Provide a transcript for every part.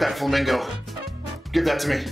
That flamingo. Give that to me.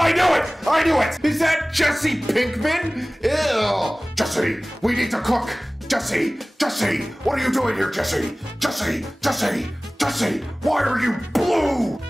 I knew it! I knew it! Is that Jesse Pinkman? Ew! Jesse, we need to cook! Jesse! Jesse! What are you doing here, Jesse? Jesse! Jesse! Jesse! Why are you blue?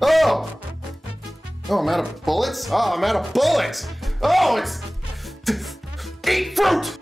Oh! Oh, I'm out of bullets? Oh, I'm out of bullets! Oh, it's... Eat fruit!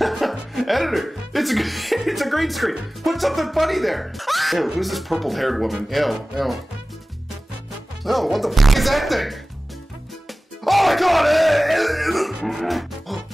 Editor, it's a, it's a green screen. Put something funny there. Ew, who's this purple-haired woman? Ew, ew. Oh, what the f is that thing? Oh my god! Oh,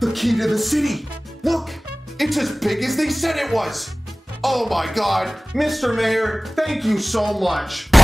the key to the city! Look! It's as big as they said it was! Oh my god! Mr. Mayor, thank you so much!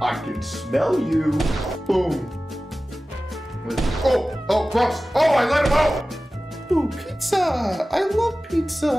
I can smell you. Boom. Oh, oh, gross. Oh, I let him out. Ooh, pizza. I love pizza.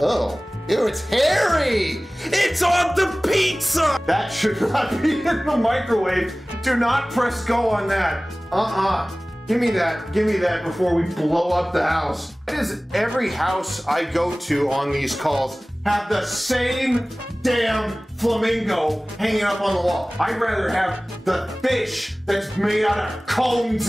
Oh, ew, it's hairy. It's on the pizza. That should not be in the microwave. Do not press go on that. Uh-uh. Give me that. Give me that before we blow up the house. Does every house I go to on these calls have the same damn flamingo hanging up on the wall? I'd rather have the fish that's made out of cones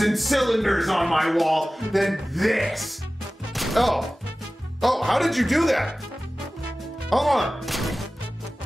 and cylinders on my wall than this. Oh. Oh, how did you do that? Hold on.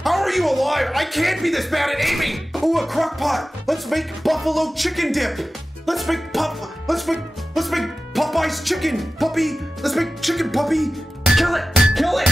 How are you alive? I can't be this bad at aiming. Ooh, a crock pot. Let's make buffalo chicken dip. Let's make pop. Let's make. Let's make Popeye's chicken puppy. Let's make chicken puppy. Kill it. Kill it.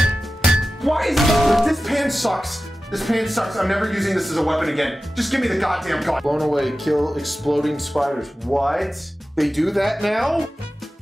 Why is this? This pan sucks. This pan sucks. I'm never using this as a weapon again. Just give me the goddamn gun. Blown away. Kill exploding spiders. What? They do that now?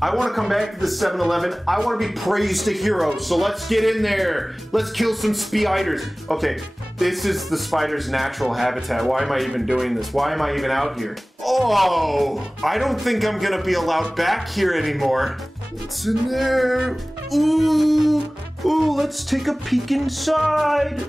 I want to come back to the 7-Eleven. I want to be praised to heroes. So let's get in there. Let's kill some spiders. Okay, this is the spider's natural habitat. Why am I even doing this? Why am I even out here? Oh, I don't think I'm gonna be allowed back here anymore. What's in there? Ooh, ooh, let's take a peek inside.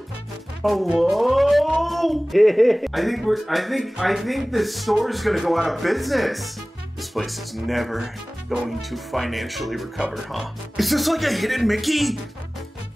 Hello? I think we're, I think, I think this store is gonna go out of business. This place is never going to financially recover, huh? Is this like a hidden Mickey?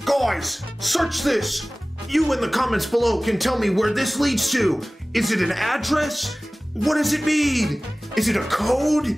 Guys, search this! You in the comments below can tell me where this leads to. Is it an address? What does it mean? Is it a code?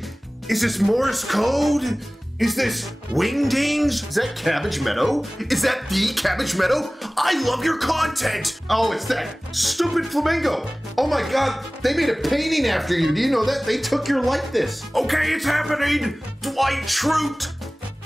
Is this Morse code? Is this Wingdings? Is that CabbageMeddow? Is that the CabbageMeddow? I love your content! Oh, it's that stupid flamingo! Oh my god, they made a painting after you. Do you know that? They took your likeness. Okay, it's happening! Dwight Schrute!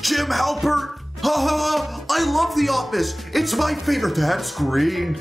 Jim Halpert! Ha ha! I love The Office! It's my favorite. That's green.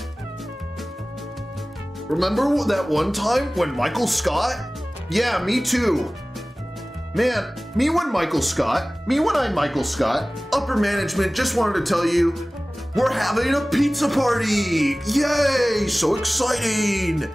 Remember that one time when Michael Scott? Yeah, me too. Man, me when Michael Scott, me when I'm Michael Scott, upper management just wanted to tell you, we're having a pizza party! Yay! So exciting!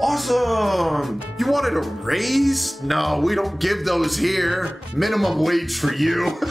Awesome! You wanted a raise? No, we don't give those here. Minimum wage for you.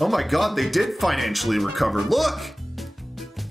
oh my god, they did financially recover. Look!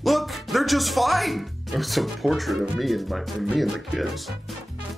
Look, they're just fine. It's a portrait of me and my and me and the kids.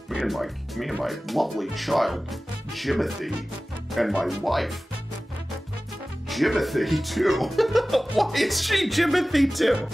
Me and my me and my lovely child, Jimothy, and my wife. Jimothy too. Why is she Jimothy too?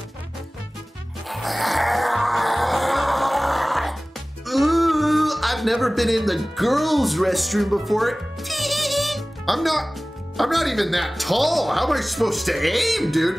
Ooh, I've never been in the girls' restroom before. I'm not I'm not even that tall. How am I supposed to aim, dude?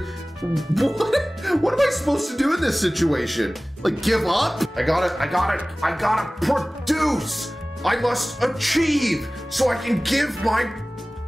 What? What am I supposed to do in this situation? Like give up? I gotta, I gotta, I gotta produce. I must achieve so I can give my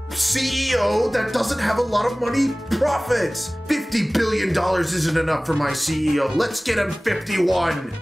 CEO that doesn't have a lot of money profits. $50 billion isn't enough for my CEO. Let's get him 51.